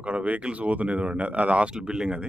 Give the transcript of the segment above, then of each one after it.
అక్కడ వెహికల్స్ పోతున్నాయి చూడండి. అది హాస్టల్ బిల్డింగ్ అది.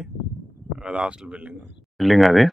అది హాస్టల్ బిల్డింగ్. బిల్డింగ్ అది.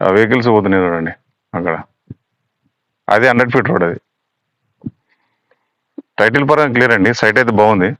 ఆ వెహికల్స్ పోతున్నాయి చూడండి అక్కడ. అది హండ్రెడ్ ఫీట్ రోడ్ అది. టైటిల్ పరంగా క్లియర్ అండి. సైట్ అయితే బాగుంది.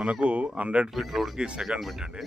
మనకు హండ్రెడ్ ఫీట్ రోడ్కి సెకండ్ బిట్ అండి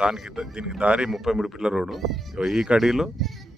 దానికి దీనికి దారి ముప్పై మూడు పిల్లల రోడ్డు. ఇగో ఈ కడీలో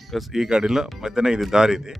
ప్లస్ ఈ కడీలో మధ్యన ఇది దారి ఇది.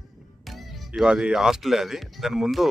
ఇక అది హాస్టలే అది. దాని ముందు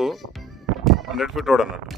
హండ్రెడ్ ఫీట్ రోడ్ అన్నట్టు.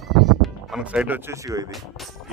మనకు సైట్ వచ్చేసి ఇగో ఇది.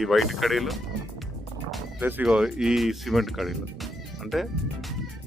ఈ వైట్ కడీలు ప్లస్ ఇగో ఈ సిమెంట్ కడీలు. అంటే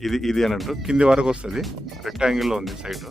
ఇది ఇది అన్నట్టు. కింది వరకు వస్తుంది. రెక్టాంగిల్లో ఉంది సైట్.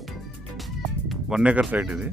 వన్ ఏకర్ సైట్ ఇది.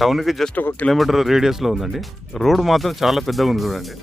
టౌన్కి జస్ట్ ఒక కిలోమీటర్ రేడియస్లో ఉందండి. రోడ్ మాత్రం చాలా పెద్దగా ఉంది చూడండి.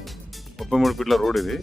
ముప్పై మూడు ఫీట్ల రోడ్ ఇది.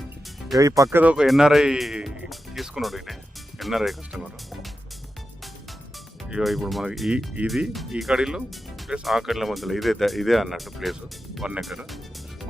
ఈ పక్కది ఒక ఎన్ఆర్ఐ తీసుకున్నాడు ఈయన. ఎన్ఆర్ఐ కస్టమర్ ఇక ఇప్పుడు మనకి ఈ ఇది ఈ కడిలో ప్లస్ ఆ కడీల మధ్యలో ఇదే ఇదే అన్నట్టు ప్లేస్ వన్ ఎకర్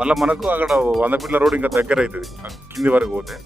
మళ్ళీ మనకు అక్కడ వంద ఫీట్ల రోడ్ ఇంకా దగ్గర అవుతుంది కింది వరకు పోతే.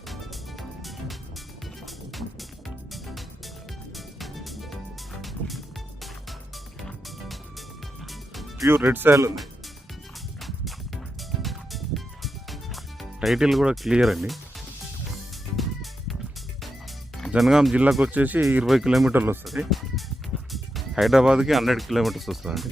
ప్యూర్ రెడ్ సాయిల్ ఉంది. టైటిల్ కూడా క్లియర్ అండి. జనగాం జిల్లాకు వచ్చేసి ఇరవై కిలోమీటర్లు వస్తుంది. హైదరాబాద్కి హండ్రెడ్ కిలోమీటర్స్ వస్తుందండి.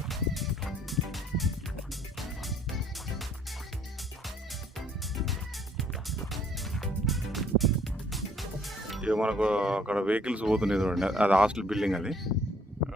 ఇక మనకు అక్కడ వెహికల్స్ పోతున్నాయి చూడండి. అది హాస్టల్ బిల్డింగ్ అది.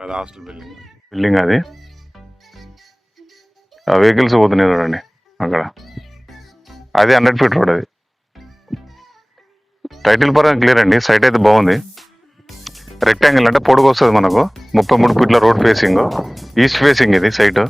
అది హాస్టల్ బిల్డింగ్. బిల్డింగ్ అది. వెహికల్స్ పోతున్నాయి చూడండి అక్కడ. అది హండ్రెడ్ ఫీట్ రోడ్ అది. టైటిల్ పరంగా క్లియర్ అండి. సైట్ అయితే బాగుంది. రెక్టాంగిల్ అంటే పొడుగు వస్తుంది మనకు. ముప్పై మూడు ఫీట్ల రోడ్ ఫేసింగ్ ఈస్ట్ ఫేసింగ్ ఇది సైట్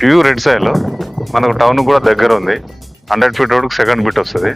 ప్యూర్ రెడ్ సైల్ మనకు టౌన్ కూడా దగ్గర ఉంది. హండ్రెడ్ ఫీట్ రోడ్కి సెకండ్ ఫీట్ వస్తుంది.